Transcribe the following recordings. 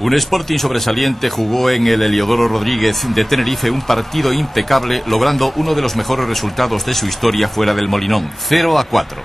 Un Sporting sobresaliente jugó en el Heliodoro Rodríguez de Tenerife un partido impecable, logrando uno de los mejores resultados de su historia fuera del Molinón, 0 a 4.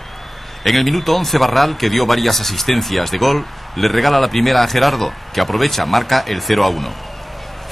En el minuto 11 Barral, que dio varias asistencias de gol, le regala la primera a Gerardo, que aprovecha, marca el 0 a 1.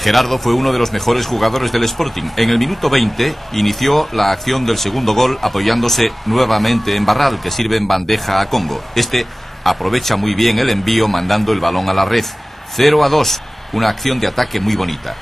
Gerardo fue uno de los mejores jugadores del Sporting. En el minuto 20 inició la acción del segundo gol apoyándose nuevamente en Barral, que sirve en bandeja a Congo. Este aprovecha muy bien el envío mandando el balón a la red. 0 a 2, una acción de ataque muy bonita.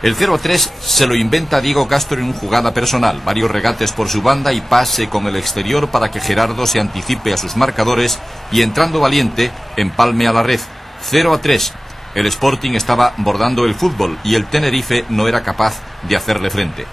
El 0 a 3 se lo inventa Diego Castro en una jugada personal, varios regates por su banda y pase con el exterior para que Gerardo se anticipe a sus marcadores y entrando valiente empalme a la red. 0 a 3. El Sporting estaba bordando el fútbol y el Tenerife no era capaz de hacerle frente.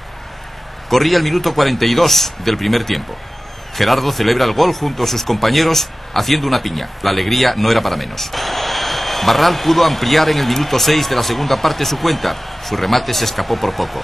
Corría el minuto 42 del primer tiempo. Gerardo celebra el gol junto a sus compañeros haciendo una piña. La alegría no era para menos. Barral pudo ampliar en el minuto 6 de la segunda parte su cuenta. Su remate se escapó por poco.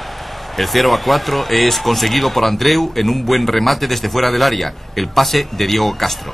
El 0 a 4 es conseguido por Andreu en un buen remate desde fuera del área, el pase de Diego Castro.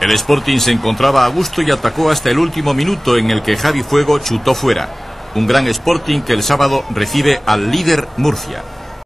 El Sporting se encontraba a gusto y atacó hasta el último minuto en el que Javi Fuego chutó fuera. Un gran Sporting que el sábado recibe al líder Murcia.